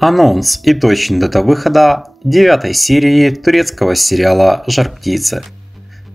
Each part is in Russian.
Анонс и точная дата выхода девятой серии турецкого сериала «Жар птицы».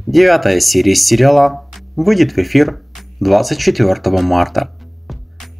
Девятая серия сериала выйдет в эфир 24 марта.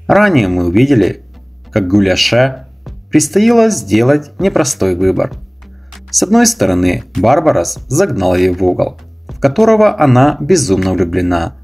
Ранее мы увидели, как Гуляше предстояло сделать непростой выбор. С одной стороны, Барбарас загнал ее в угол, в которого она безумно влюблена.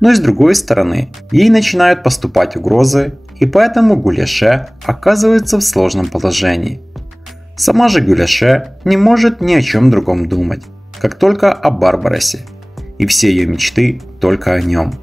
Но и с другой стороны, ей начинают поступать угрозы, и поэтому Гуляше оказывается в сложном положении. Сама же Гуляше не может ни о чем другом думать, как только о Барбарасе, и все ее мечты только о нем.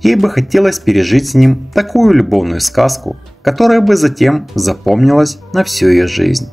Ей бы хотелось пережить с ним такую любовную сказку, которая бы затем запомнилась на всю ее жизнь.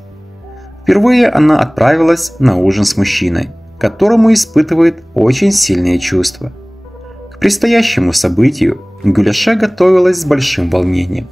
Впервые она отправилась на ужин с мужчиной, которому испытывает очень сильные чувства. К предстоящему событию Гюляше готовилась с большим волнением.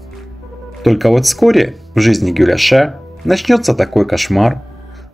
Только вот вскоре в жизни Гюляше начнется такой кошмар,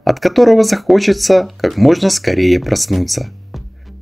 от которого захочется как можно скорее проснуться –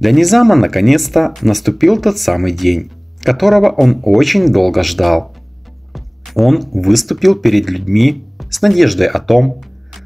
для Низама наконец-то наступил тот самый день, которого он очень долго ждал. Он выступил перед людьми с надеждой о том,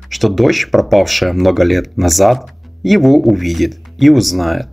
что дочь, пропавшая много лет назад, его увидит и узнает.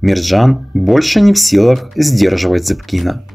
Мирджан больше не в силах сдерживать Зыбкина.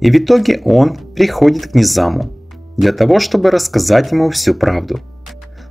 И в итоге он приходит к Низаму для того, чтобы рассказать ему всю правду –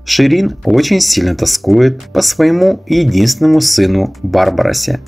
Ширин очень сильно тоскует по своему единственному сыну Барбарасе.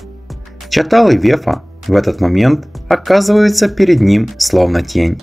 Чатал и Вефа в этот момент оказываются перед ним словно тень.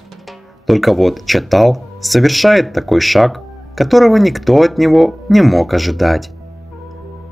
Только вот Чатал совершает такой шаг, которого никто от него не мог ожидать.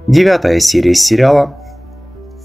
Девятая серия сериала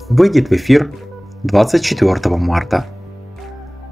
выйдет в эфир 24 марта.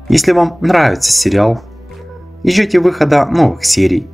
Если вам нравится сериал и ждете выхода новых серий,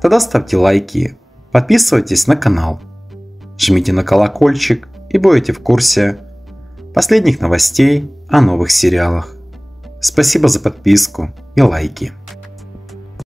Тогда ставьте лайки, подписывайтесь на канал, жмите на колокольчик и будете в курсе последних новостей о новых сериалах. Спасибо за подписку и лайки.